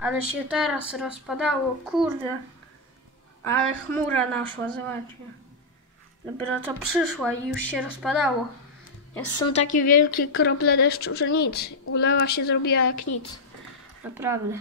Ale się teraz rozpadało, kurde. Ale chmura naszła, zobaczcie. Dopiero to przyszła i już się rozpadało. Są takie wielkie krople deszczu, że nic. Ulewa się zrobiła jak nic. Naprawdę.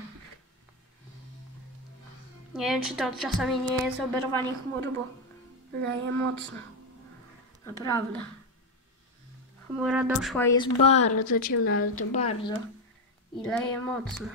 Nie wiem, czy to czasami nie jest oberwanie chmur, bo leje mocno. Naprawdę. Chmura doszła jest bardzo ciemna, ale to bardzo. I leje mocno.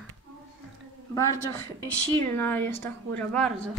Bardzo silna jest ta chmura, bardzo.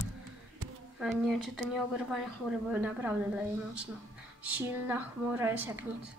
Ale nie czy to nie oberwanie chmury, bo naprawdę leje mocno. Silna chmura jest jak nic.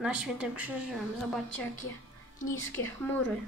Na Świętym Krzyżem, zobaczcie jakie niskie chmury.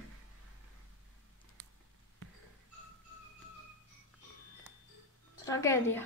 Tragedia.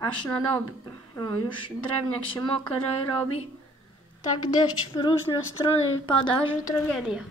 Aż na doby. No, już drewniak się mokry robi. Tak deszcz w różne strony pada, że tragedia.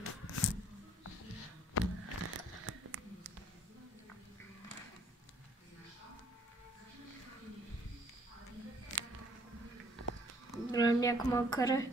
Drewniak mokry.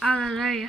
Ale leje.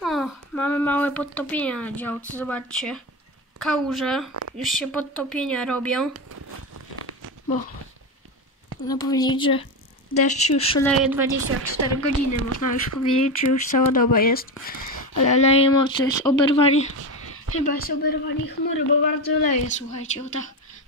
O, mamy małe podtopienia na działce, zobaczcie. Kałuże już się podtopienia robią. Bo można powiedzieć, że deszcz już leje 24 godziny, można już powiedzieć, czy już cała doba jest. Ale leje mocno, jest oberwanie, chyba jest oberwanie chmury, bo bardzo leje, słuchajcie, o ta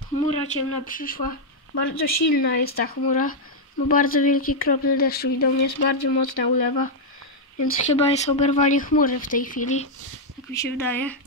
chmura ciemna przyszła. Bardzo silna jest ta chmura, bo bardzo wielkie krople deszczu idą, jest bardzo mocna ulewa. Więc chyba jest oberwanie chmury w tej chwili, jak mi się wydaje.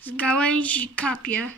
Z gałęzi kapie.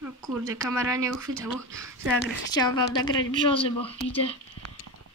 No kurde, kamera nie uchwyta, bo zagra. Chciałam wam nagrać brzozy, bo widzę,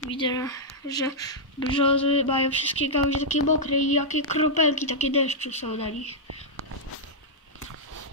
widzę, że brzozy mają wszystkie gałęzie takie mokre i jakie kropelki takie deszczu są na nich.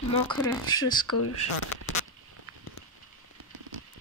Mokre wszystko już.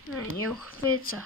No, nie uchwyca.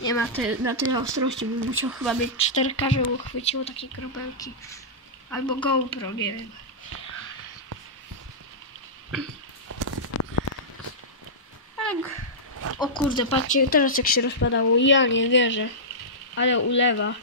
Nie ma te, na tyle ostrości, bym musiał chyba mieć 4K, żeby uchwyciło takie kropelki. Albo GoPro, nie wiem. Ale... g- O kurde, patrzcie, teraz jak się rozpadało. Ja nie wierzę. Ale ulewa.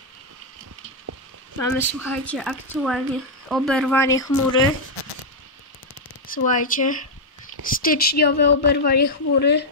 Mamy, słuchajcie, aktualnie oberwanie chmury. Słuchajcie. Styczniowe oberwanie chmury.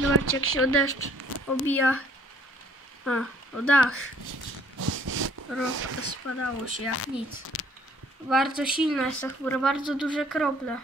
Zobaczcie, jak się deszcz obija. A, o dach. Rozpadało się jak nic. Bardzo silna jest ta chmura, bardzo duże krople.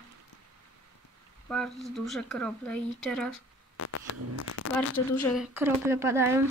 Bardzo duże krople i teraz bardzo duże krople padają.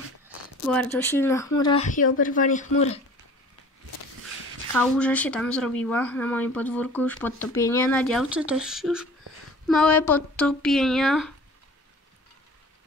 Bardzo silna chmura i oberwanie chmury. Kałuża się tam zrobiła na moim podwórku już podtopienie, na działce też już małe podtopienia.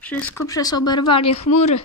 Wszystko przez oberwanie chmury.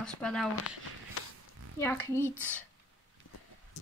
Rozpadało się. Jak nic.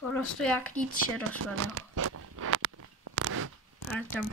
Po prostu jak nic się rozpadało. Ale tam.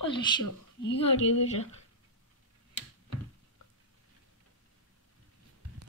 Ale się. Ja nie wierzę.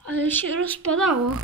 Ale się rozpadało.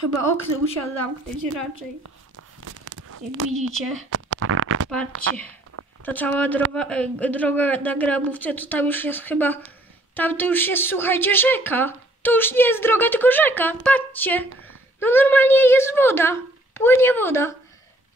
Chyba okno musiał zamknąć raczej. Jak widzicie. Patrzcie. Ta cała droga, e, droga na grabówce, to tam już jest chyba... Tam to już jest, słuchajcie, rzeka. To już nie jest droga, tylko rzeka. Patrzcie. No normalnie jest woda. Płynie woda.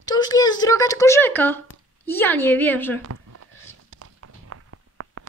To już nie jest droga, tylko rzeka. Ja nie wierzę.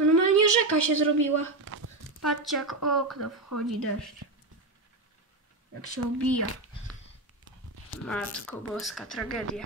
Normalnie rzeka się zrobiła. Patrzcie, jak okno wchodzi deszcz. Jak się obija. Matko boska, tragedia.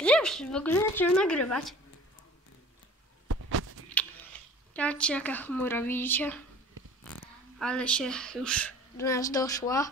Kiedy już w ogóle zacząłem nagrywać? Patrzcie, jaka chmura, widzicie? Ale się już do nas doszła.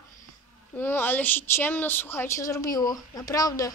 No, ale się ciemno, słuchajcie, zrobiło. Naprawdę.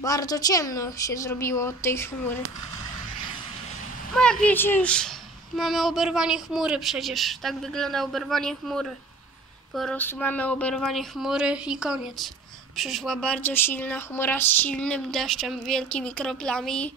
Bardzo ciemno się zrobiło od tej chmury. No jak wiecie już mamy oberwanie chmury przecież. Tak wygląda oberwanie chmury. Po prostu mamy oberwanie chmury i koniec. Przyszła bardzo silna chmura z silnym deszczem, wielkimi kroplami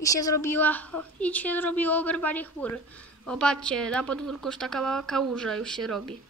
i, się zrobiła i się zrobiło oberwanie chmury. Zobaczcie, na podwórku już taka mała kałuża już się robi.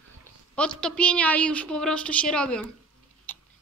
Odtopienia już po prostu się robią.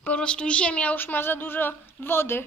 Po prostu ziemia już ma za dużo wody.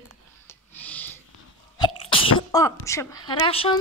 O, przepraszam.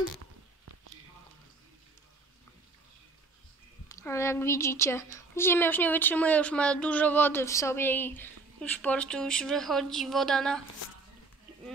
Ale jak widzicie, ziemia już nie wytrzymuje, już ma dużo wody w sobie i już po prostu już wychodzi woda na,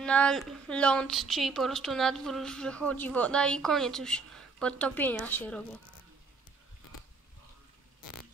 na ląd, czyli po prostu na dwór już wychodzi woda i koniec już podtopienia się robią.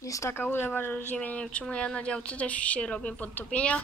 Jest taka ulewa, że ziemia nie wytrzymuje, a na działce też się robią podtopienia.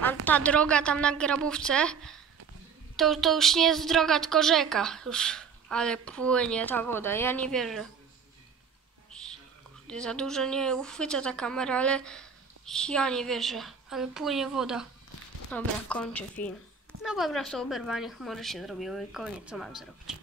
A ta droga tam na grabówce, to, to już nie jest droga, tylko rzeka już. Ale płynie ta woda, ja nie wierzę. Za dużo nie uchwyca ta kamera, ale ja nie wierzę. Ale płynie woda. Dobra, kończę film. No po prostu oberwanie chmury się zrobiło i koniec, co mam zrobić.